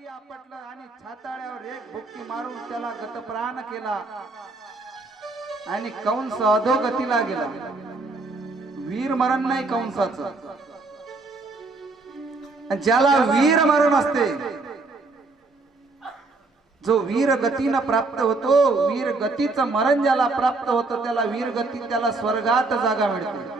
खाली आपटलं आणि छाताळ्यावर एक भुक्की मारून त्याला गतप्राण केला. आणि कंस अधोगतीला गेला. वीर मरण नाही कंसाच. ज्याला वीर मरण असते जो वीर गतीनं प्राप्त होतो वीर गतीचं मरण ज्याला प्राप्त होतं त्याला वीर गती त्याला स्वर्गात जागा मिळते.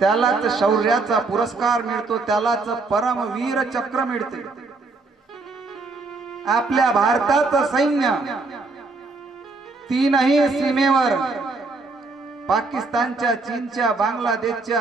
त्यालाच शौर्याचा पुरस्कार मिळतो त्यालाच परमवीर चक्र मिळते. आपल्या भारताचं सैन्य तीनही सीमेवर पाकिस्तानच्या चीनच्या बांगलादेशच्या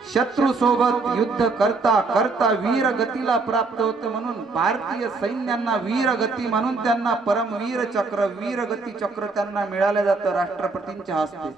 शत्रू सोबत युद्ध करता करता वीर गतीला प्राप्त होते म्हणून भारतीय सैन्यांना वीर गती म्हणून त्यांना परमवीर चक्र वीर गती चक्र त्यांना मिळालं जातं राष्ट्रपतींच्या हस्ते.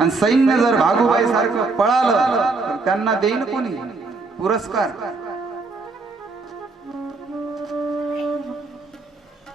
आणि सैन्य जर भागूबाई सारखं पळालं तर त्यांना देईन कोणी? पुरस्कार.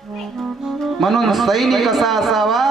म्हणून सैनिक कसा असावा?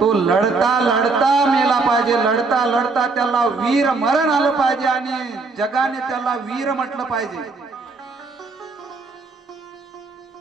तो लढता लढता मेला पाहिजे. लढता लढता त्याला वीर मरण आलं पाहिजे आणि जगाने त्याला वीर म्हटलं पाहिजे.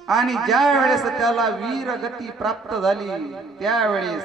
आणि ज्या वेळेस त्याला वीर गती प्राप्त झाली त्यावेळेस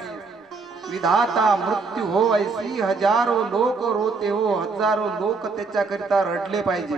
विधाता मृत्यू हो ऐसी हजारो लोक रोते हो हजारो लोक त्याच्याकरिता रडले पाहिजे.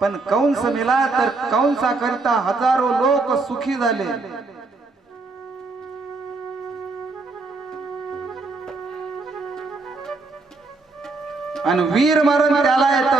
पण कंस मिला तर कंसाकरिता हजारो लोक सुखी झाले. आणि वीर मरण त्याला येत.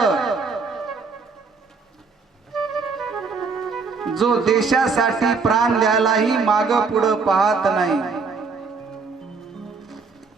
जो देशासाठी प्राण द्यायलाही माग पुढं पाहत नाही.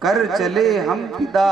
कर चले हम फिदा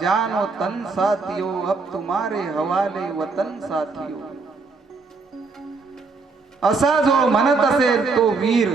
जानो तन साथियो अब तुम्हारे हवाले वतन साथियो। असा जो म्हणत असेल तो वीर।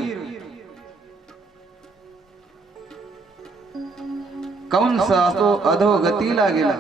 कंस असो अधोगतीला गेला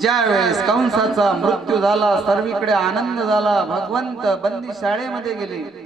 ज्यावेळेस कंसाचा मृत्यू झाला सर्वीकडे आनंद झाला भगवंत बंदी शाळेमध्ये गेले।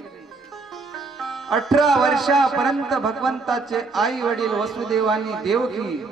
अठरा वर्षापर्यंत भगवंताचे आई वडील वसुदेवानी देवकी.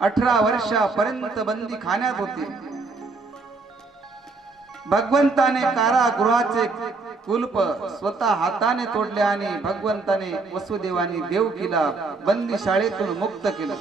अठरा वर्षापर्यंत बंदी खाण्यात होते. भगवंताने कारागृहाचे कुलप स्वतः हाताने तोडले आणि भगवंताने वसुदेवानी देवकीला बंदी शाळेतून मुक्त केलं.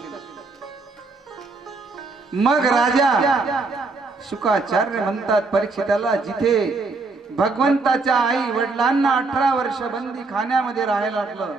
मग राजा शुकाचार्य म्हणतात परीक्षिताला जिथे भगवंताच्या आई वडिलांना अठरा वर्ष बंदी खाण्यामध्ये राहायला लागलं.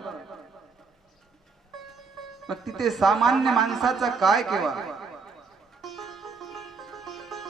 मग तिथे सामान्य माणसाचा काय केव्हा?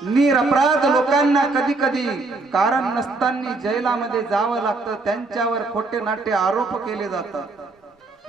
निरपराध लोकांना कधी कधी कारण नसताना जैलामध्ये जावं लागतं त्यांच्यावर खोटे नाटे आरोप केले जातात.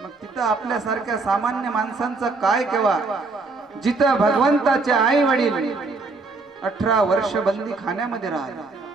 मग तिथं आपल्यासारख्या सामान्य माणसांचा काय केव्हा? जिथं भगवंताचे आई वडील अठरा वर्ष बंदी खाण्यामध्ये राहतात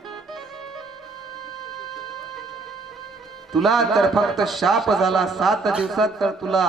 तुला तर फक्त शाप झाला सात दिवसात तर तुला.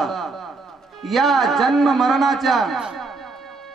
या जन्म मरणाच्या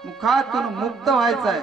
मुखातून मुक्त व्हायचंय.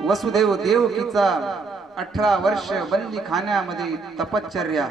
वसुदेव देवकीचा अठरा वर्ष बंदी खाण्यामध्ये तपश्चर्या.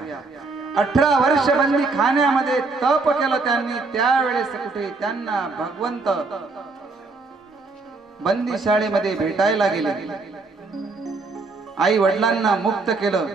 अठरा वर्ष बंदी खाण्यामध्ये तप केलं त्यांनी त्यावेळेस कुठे त्यांना भगवंत बंदी शाळेमध्ये भेटायला गेले. आई वडिलांना मुक्त केलं.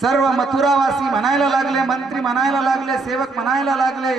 सर्व मथुरावासी म्हणायला लागले मंत्री म्हणायला लागले सेवक म्हणायला लागले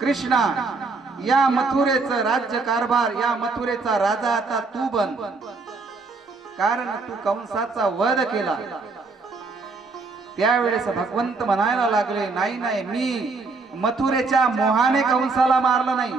कृष्णा या मथुरेचं राज्य कारभार या मथुरेचा राजा आता तू बन. कारण तू कंसाचा वध केला. त्यावेळेस भगवंत म्हणायला लागले नाही नाही मी मथुरेच्या मोहाने कंसाला मारलं नाही.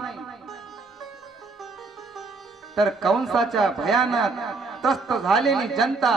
तर कंसाच्या भयानक त्रस्त झालेली जनता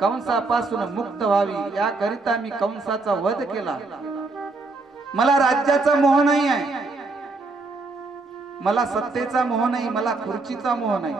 कंसापासून मुक्त व्हावी याकरिता मी कंसाचा वध केला. मला राज्याचा मोह नाही आहे. मला सत्तेचा मोह नाही मला खुर्चीचा मोह नाही.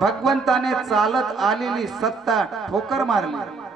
भगवंताने चालत आलेली सत्ता ठोकर मारली.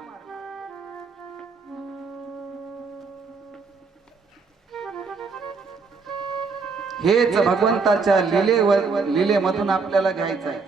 हेच भगवंताच्या लीलेवर लीलेमधून आपल्याला घ्यायचं आहे.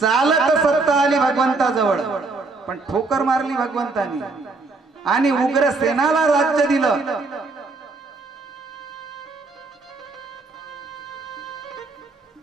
चालत सत्ता आली भगवंताजवळ. पण ठोकर मारली भगवंतानी. आणि उग्र सेनाला राज्य दिलं.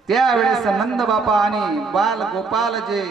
त्यावेळेस नंद बापा आणि बाल गोपाल जे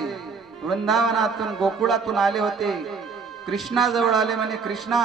वृंदावनातून गोकुळातून आले होते कृष्णाजवळ आले म्हणे कृष्णा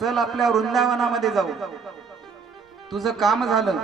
चल आपल्या वृंदावनामध्ये जाऊ. तुझं काम झालं.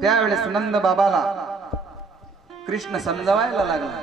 त्यावेळेस नंद बाबाला कृष्ण समजावायला लागला.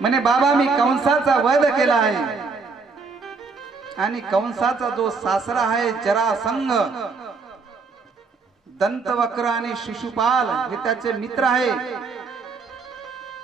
म्हणे बाबा मी कंसाचा वध केला आहे. आणि कंसाचा जो सासरा आहे जरासंघ दंतवक्र आणि शिशुपाल हे त्याचे मित्र आहे.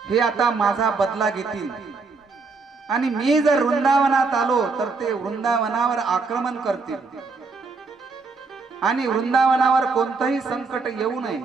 हे आता माझा बदला घेतील. आणि मी जर वृंदावनात आलो तर ते वृंदावनावर आक्रमण करतील. आणि वृंदावनावर कोणतंही संकट येऊ नये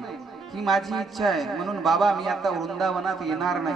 ही माझी इच्छा आहे. म्हणून बाबा मी आता वृंदावनात येणार नाही.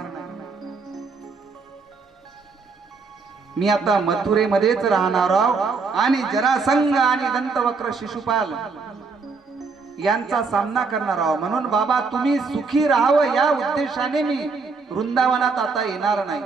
मी आता मथुरेमध्येच राहणार आहो. आणि जरासंग आणि दंतवक्र शिशुपाल यांचा सामना करणार आहोत म्हणून बाबा तुम्ही सुखी राहावं या उद्देशाने मी वृंदावनात आता येणार नाही.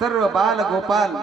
सर्व बाल गोपाल.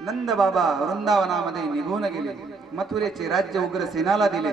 नंद बाबा वृंदावनामध्ये निघून गेले. मथुरेचे राज्य उग्रसेनाला दिले.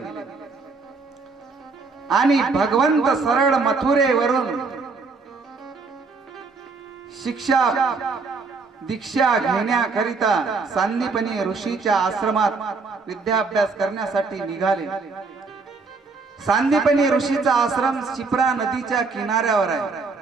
आणि भगवंत सरळ मथुरेवरून शिक्षा दीक्षा घेण्याकरिता सांदीपनी ऋषीच्या आश्रमात विद्याभ्यास करण्यासाठी निघाले. सांदीपनी ऋषीचा आश्रम शिप्रा नदीच्या किनाऱ्यावर आहे.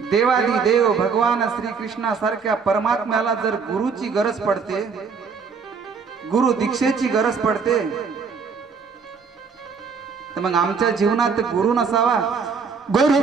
देवादी देव भगवान श्री कृष्णासारख्या परमात्म्याला जर गुरुची गरज पडते गुरु दीक्षेची गरज पडते तर मग आमच्या जीवनात गुरु नसावा? गुरु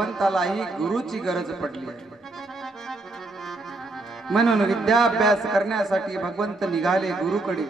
भगवंतालाही गुरुची गरज पडली. म्हणून विद्याभ्यास करण्यासाठी भगवंत निघाले गुरुकडे.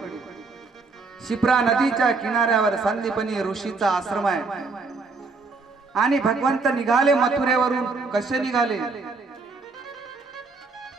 शिप्रा नदीच्या किनाऱ्यावर संदीपनी ऋषीचा आश्रम आहे. आणि भगवंत निघाले मथुरेवरून कसे निघाले?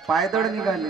पायदळ निघाले.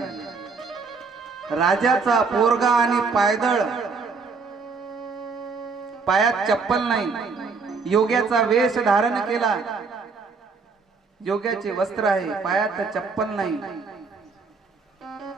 राजाचा पोरगा आणि पायदळ. पायात चप्पल नाही. योग्याचा वेश धारण केला. योग्याचे वस्त्र आहे पायात चप्पल नाही.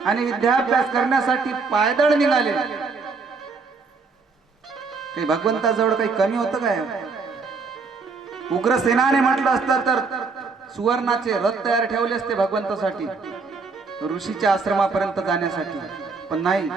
आणि विद्याभ्यास करण्यासाठी पायदळ निघाले. काही भगवंताजवळ काही कमी होतं काय? उग्रसेनाने म्हटलं असतं तर सुवर्णाचे रथ तयार ठेवले असते भगवंतासाठी ऋषीच्या आश्रमापर्यंत जाण्यासाठी. पण नाही.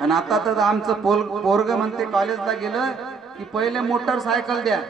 आणि आता तर आमचं पोल पोरग म्हणते कॉलेजला गेलं की पहिले मोटरसायकल द्या.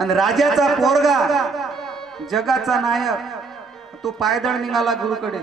आणि राजाचा पोरगा जगाचा नायक तो पायदळ निघाला गुरुकडे.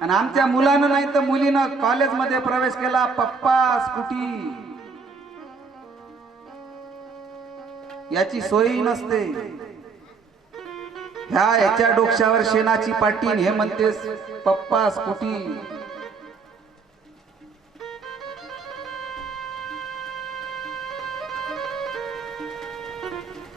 आणि आमच्या मुलानं नाही तर मुलीनं कॉलेजमध्ये प्रवेश केला पप्पा स्कूटी. याची सोयी नसते. ह्या याच्या डोक्यावर शेणाची पाटीन हे म्हणतेस पप्पा स्कूटी.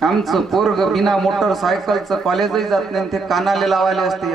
आमचं पोरग बिना मोटरसायकलचं कॉलेजही जात नाही आणि ते कानाले लावायला असते.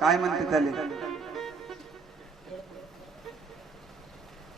काय म्हणते त्याले?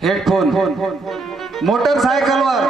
हेडफोन मोटरसायकलवर.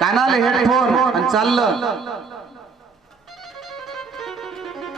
कानाले हेडफोन आणि चाललं.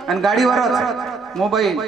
आणि गाडीवरच मोबाईल.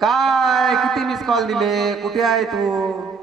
काय किती मिस कॉल दिले? कुठे आहे तू?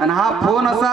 आणि हा फोन असा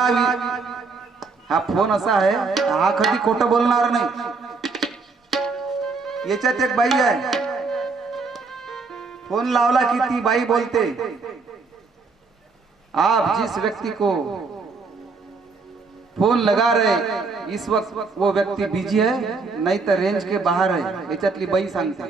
हा फोन असा आहे हा कधी खोटं बोलणार नाही. याच्यात एक बाई आहे. फोन लावला की ती बाई बोलते आप जिस व्यक्ति को फोन लगा रहे इस वक्त वो व्यक्ति बिजी है नहीं तर रेंज के बाहर है याच्यातली बाई सांगते.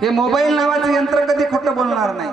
हे मोबाईल नावाचं यंत्र कधी खोटं बोलणार नाही.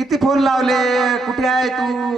किती फोन लावले? कुठे आहे तू?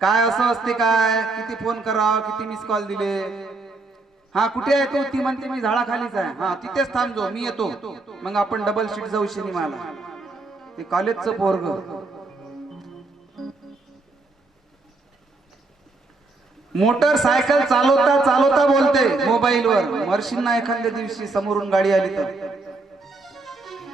काय असं असते काय? किती फोन कराव? किती मिस कॉल दिले? हा कुठे आहे तू? ती म्हणते मी झाडाखालीच आहे. हा तिथेच थांबजो मी येतो. मग आपण डबल सीट जाऊ सिनेमाला. ते कॉलेजचं पोरग. मोटरसायकल चालवता चालवता बोलते मोबाईलवर. मर्शींना एखाद्या दिवशी समोरून गाडी आली तर.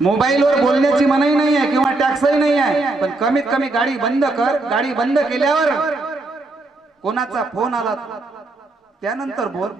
मोबाईलवर बोलण्याची मनाई नाही आहे किंवा टॅक्सही नाही आहे पण कमीत कमी गाडी बंद कर. गाडी बंद केल्यावर कोणाचा फोन आला त्यानंतर बोल.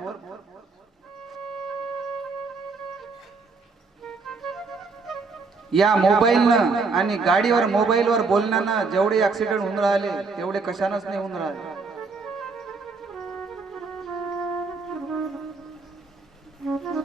या मोबाईलनं आणि गाडीवर मोबाईलवर बोलण्यानं जेवढे ऍक्सिडेंट होऊन राहिले तेवढे कशानच नाही होऊन राहिले.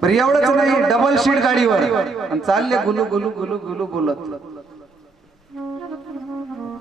बरं एवढंच नाही डबल सीट गाडीवर. आणि चालले गुलू गुलू गुलू गुलू बोलत.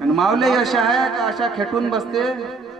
आणि मावले अशा आहे का अशा खेटून बसते?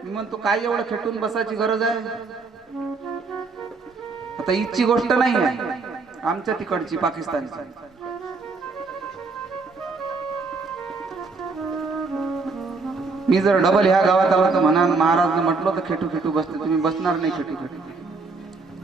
मी म्हणतो काय एवढं खेटून बसायची गरज आहे? आता इथची गोष्ट नाही आहे. आमच्या तिकडची पाकिस्तानची. मी जर डबल ह्या गावात आलो तर म्हणा महाराज म्हटलं तर खेटू खेटू बसते. तुम्ही बसणार नाही खेटू खेटू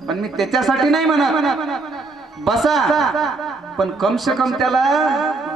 पण मी त्याच्यासाठी नाही म्हणत. बसा. पण कम से कम त्याला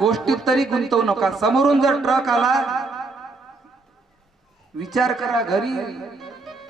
गोष्टीत तरी गुंतवू नका. समोरून जर ट्रक आला विचार करा घरी.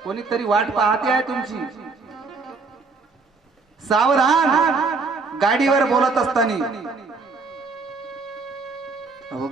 कोणीतरी वाट पाहते आहे तुमची. सावधान. गाडीवर बोलत असताना.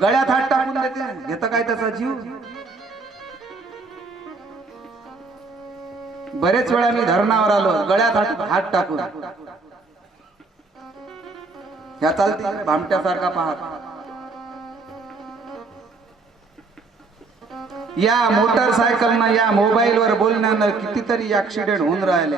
गळ्यात हात टाकून देते. घेत काय त्याचा जीव? बरेच वेळा मी धरणावर आलो गळ्यात हात हात टाकून. ह्या चालते भामट्यासारखा पाहत. या मोटरसायकलनं या मोबाईलवर बोलण्यानं कितीतरी ऍक्सिडेंट होऊन राहिले.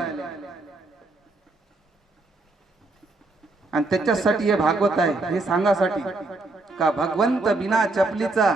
आणि त्याच्यासाठी हे भागवत आहे हे सांगासाठी का भगवंत बिना चपलीचा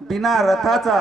बिना रथाचा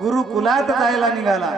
गुरुकुलात जायला निघाला?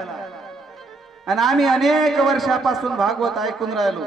आणि आम्ही अनेक वर्षापासून भागवत ऐकून राहिलो.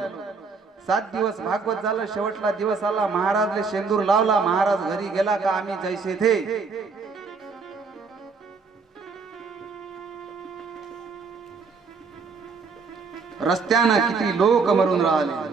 सात दिवस भागवत झालं शेवटला दिवस आला महाराजले शेंदूर लावला महाराज घरी गेला का आम्ही जैसे थे. रस्त्यानं किती लोक मरून राहिले.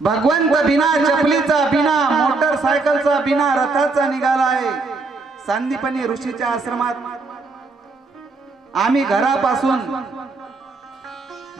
भगवंत बिना चपलीचा बिना मोटरसायकलचा बिना रथाचा निघाला आहे. सांदीपणी ऋषीच्या आश्रमात आम्ही घरापासून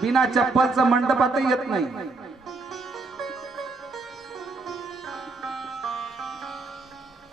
बिना चप्पलच मंडपातही येत नाही.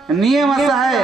नियम असा आहे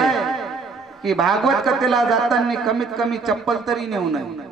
की भागवत कथेला जाताना कमीत कमी चप्पल तरी नेऊ नये.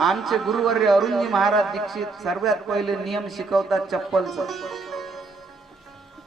आमचे गुरुवर्य अरुणजी महाराज दीक्षित सर्वात पहिले नियम शिकवतात चप्पलचा.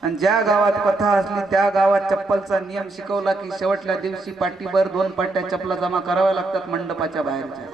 आणि ज्या गावात कथा असली त्या गावात चप्पलचा नियम शिकवला की शेवटल्या दिवशी पाठीभर दोन पाट्या चपला जमा कराव्या लागतात मंडपाच्या बाहेरच्या.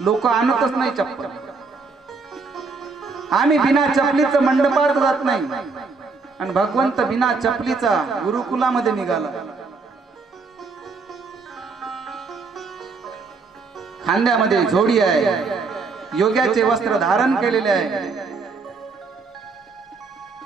लोक आणतच नाही चप्पल. आम्ही बिना चपलीचं मंडपात जात नाही. आणि भगवंत बिना चपलीचा गुरुकुलामध्ये निघाला. खांद्यामध्ये झोडी आहे. योग्याचे वस्त्र धारण केलेले आहे.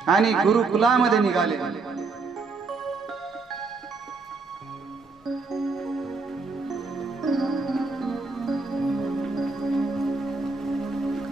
आणि गुरुकुलामध्ये निघाले.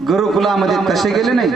गुरुकुलामध्ये तसे गेले नाही.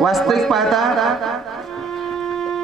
वास्तविक पाहता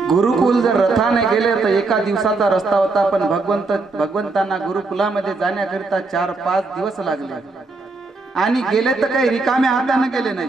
गुरुकुल जर रथाने गेले तर एका दिवसाचा रस्ता होता पण भगवंत भगवंतांना गुरुकुलामध्ये जाण्याकरिता चार पाच दिवस लागले. आणि गेले तर काही रिकाम्या हाताने गेले नाही.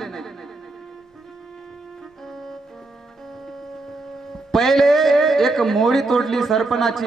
पहिले एक मोडी तोडली सरपणाची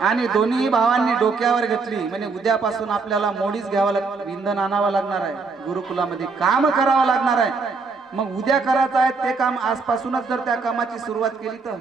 आणि दोन्ही भावांनी डोक्यावर घेतली. म्हणजे उद्यापासून आपल्याला मोडीच घ्यावं लाग इंधन आणावं लागणार आहे. गुरुकुलामध्ये काम करावं लागणार आहे. मग उद्या करायचं आहे ते काम आजपासूनच जर त्या कामाची सुरुवात केली तर.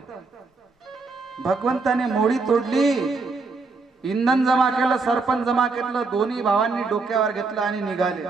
भगवंताने मोडी तोडली. इंधन जमा केलं सरपंच जमा केलं दोन्ही भावांनी डोक्यावर घेतलं आणि निघाले.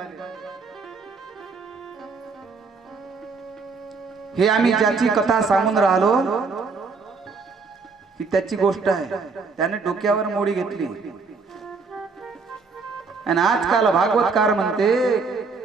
हे आम्ही ज्याची कथा सांगून राहिलो ही त्याची गोष्ट आहे. त्याने डोक्यावर मोडी घेतली. आणि आजकाल भागवतकार म्हणते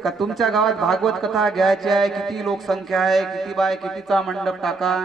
का तुमच्या गावात भागवत कथा घ्यायची आहे किती लोकसंख्या आहे किती बाय कितीचा मंडप टाका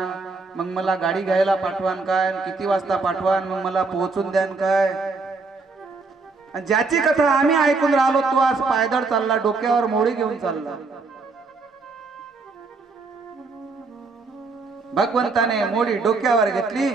मग मला गाडी घ्यायला पाठवान काय किती वाजता पाठवान मग मला पोहोचून द्यान काय? आणि ज्याची कथा आम्ही ऐकून राहिलो तो आज पायदळ चालला डोक्यावर मोडी घेऊन चालला. भगवंताने मोडी डोक्यावर घेतली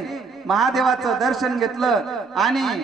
महादेवाचं दर्शन घेतलं आणि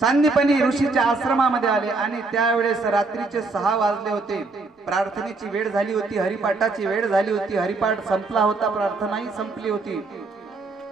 सांदीपणी ऋषीच्या आश्रमामध्ये आले आणि त्यावेळेस रात्रीचे सहा वाजले होते. प्रार्थनेची वेळ झाली होती हरिपाठाची वेळ झाली होती हरिपाठ संपला होता प्रार्थनाही संपली होती.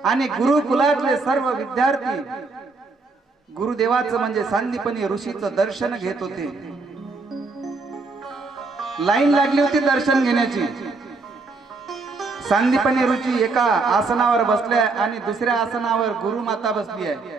आणि गुरुकुलातले सर्व विद्यार्थी गुरुदेवाचं म्हणजे सांदीपणी ऋषीचं दर्शन घेत होते. लाईन लागली होती दर्शन घेण्याची. सांदीपणी ऋषी एका आसनावर बसल्या आणि दुसऱ्या आसनावर गुरुमाता बसली आहे.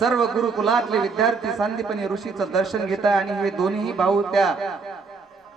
सर्व गुरुकुलातले विद्यार्थी सांदीपणी ऋषीचं दर्शन घेत आहे आणि हे दोन्ही भाऊ त्या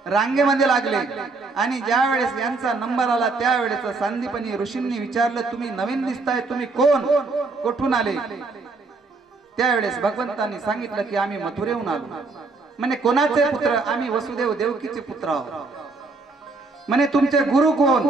रांगेमध्ये लागले. आणि ज्या वेळेस यांचा नंबर आला त्यावेळेस सांदीपणी ऋषींनी विचारलं तुम्ही नवीन दिसताय तुम्ही कोण? कुठून आले? त्यावेळेस भगवंतांनी सांगितलं की आम्ही मथुरेहून आलो. म्हणे कोणाचे पुत्र? आम्ही वसुदेव देवकीचे पुत्र आहोत. म्हणे तुमचे गुरु कोण?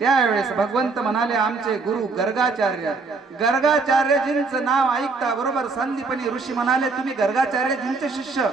त्यावेळेस भगवंत म्हणाले आमचे गुरु गर्गाचार्य. गर्गाचार्यजींचं नाव ऐकता बरोबर संदीपनी ऋषी म्हणाले तुम्ही गर्गाचार्यजींचे शिष्य.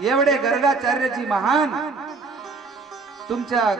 एवढे गर्गाचार्यजी महान. तुमच्या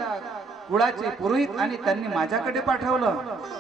कुळाचे पुरोहित आणि त्यांनी माझ्याकडे पाठवलं.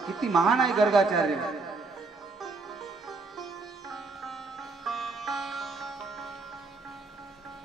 किती महान आहे गर्गाचार्य.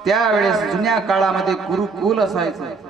त्यावेळेस जुन्या काळामध्ये गुरुकुल असायचं.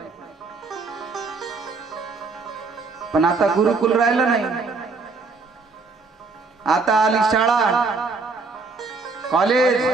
पण आता गुरुकुल राहिलं नाही. आता आली शाळा. कॉलेज.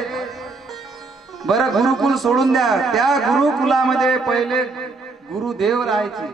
बर गुरुकुल सोडून द्या. त्या गुरुकुलामध्ये पहिले गुरुदेव राहायचे.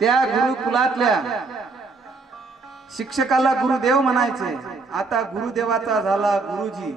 त्या गुरुकुलातल्या शिक्षकाला गुरुदेव म्हणायचे. आता गुरुदेवाचा झाला गुरुजी.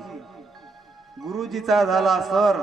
गुरुजीचा झाला सर.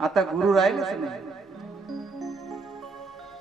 आता गुरु राहिलेच नाही.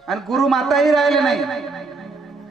आणि गुरु माताही राहिले नाही.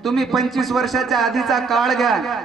तुम्ही पंचवीस वर्षाच्या आधीचा काळ घ्या.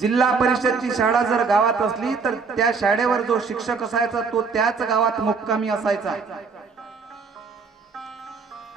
जिल्हा परिषदची शाळा जर गावात असली तर त्या शाळेवर जो शिक्षक असायचा तो त्याच गावात मुक्कामी असायचा.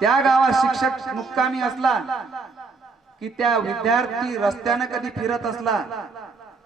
त्या गावात शिक्षक मुक्कामी असला की त्या विद्यार्थी रस्त्यानं कधी फिरत असला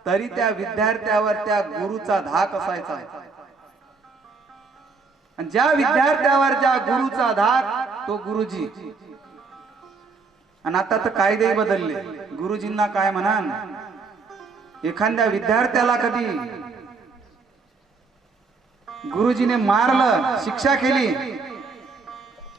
तरी त्या विद्यार्थ्यावर त्या गुरुचा धाक असायचा. ज्या विद्यार्थ्यावर ज्या गुरुचा धाक तो गुरुजी. आणि आता तर कायदेही बदलले. गुरुजींना काय म्हणान? एखाद्या विद्यार्थ्याला कधी गुरुजीने मारलं शिक्षा केली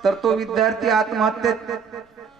तर तो विद्यार्थी आत्महत्येत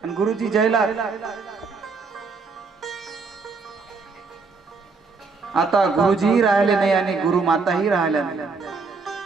आणि गुरुजी जैलात. आता गुरुजीही राहिले नाही आणि गुरु माताही राहिल्या नाही.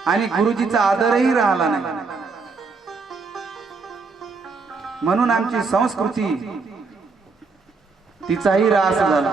आणि गुरुजीचा आदरही राहिला नाही. म्हणून आमची संस्कृती तिचाही रास झाला.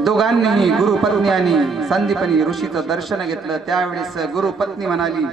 दोघांनीही गुरुपत्नी आणि संदीपनी ऋषीचं दर्शन घेतलं. त्यावेळेस गुरुपत्नी म्हणाली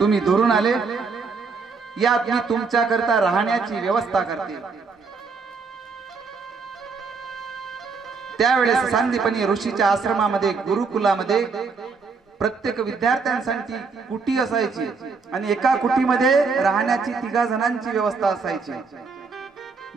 तुम्ही दुरून आले? यात मी तुमच्याकरता राहण्याची व्यवस्था करते. त्यावेळेस सांदीपणी ऋषीच्या आश्रमामध्ये गुरुकुलामध्ये प्रत्येक विद्यार्थ्यांसाठी कुटी असायची आणि एका कुटीमध्ये राहण्याची तिघा जणांची व्यवस्था असायची.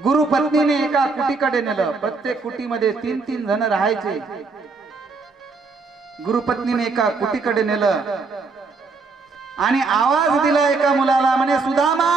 गुरु पत्नीने एका कुटीकडे नेलं. प्रत्येक कुटीमध्ये तीन तीन जण राहायचे. गुरुपत्नीने एका कुटीकडे नेलं. आणि आवाज दिला एका मुलाला म्हणे सुदामा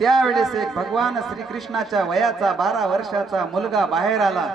त्यावेळेस एक भगवान श्रीकृष्णाच्या वयाचा बारा वर्षाचा मुलगा बाहेर आला.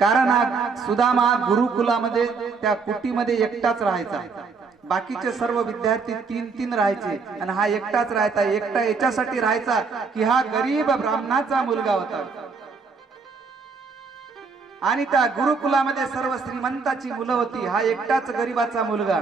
कारण हा सुदामा गुरुकुलामध्ये त्या कुटीमध्ये एकटाच राहायचा. बाकीचे सर्व विद्यार्थी तीन तीन राहायचे आणि हा एकटाच राहायचा. एकटा याच्यासाठी राहायचा की हा गरीब ब्राह्मणाचा मुलगा होता. आणि त्या गुरुकुलामध्ये सर्व श्रीमंताची मुलं होती. हा एकटाच गरीबाचा मुलगा.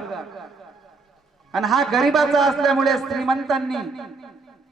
आणि हा गरीबाचा असल्यामुळे श्रीमंतांनी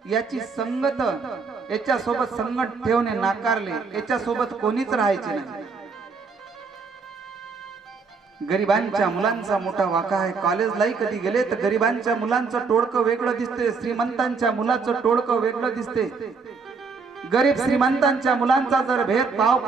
याची संगत याच्या सोबत संगत ठेवणे नाकारले. याच्या सोबत कोणीच राहायचे नाही. गरिबांच्या मुलांचा मोठा वाका आहे. कॉलेजलाही कधी गेले तर गरिबांच्या मुलांचं टोळकं वेगळं दिसते. श्रीमंतांच्या मुलाचं टोळकं वेगळं दिसते. गरीब श्रीमंतांच्या मुलांचा जर भेदभाव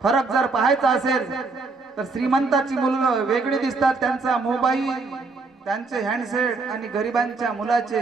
फरक जर पाहायचा असेल तर श्रीमंताची मुलं वेगळी दिसतात. त्यांचा मोबाईल त्यांचे हँडसेट आणि गरिबांच्या मुलाचे.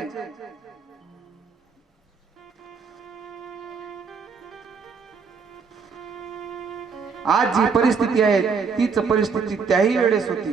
आज जी परिस्थिती आहे तीच परिस्थिती त्याही वेळेस होती.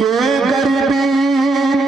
ये गरिबी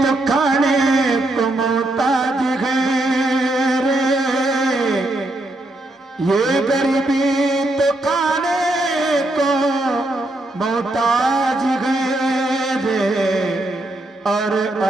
तो खाने को है रे. ये गरिबी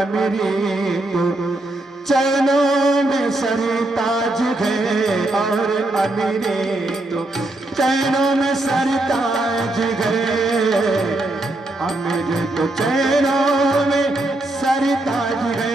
अमीरी चैनों में सरताज है और अमीरी तो चैनों में सरताज है। अमीर तो चैनों में सरताज है।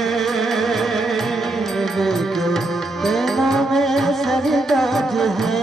देखो चैनों में सरताज है।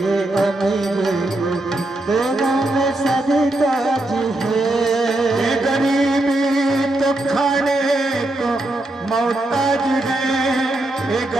ये अमीर को चैनों में सरताज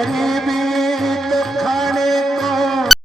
गरीबी तो खाने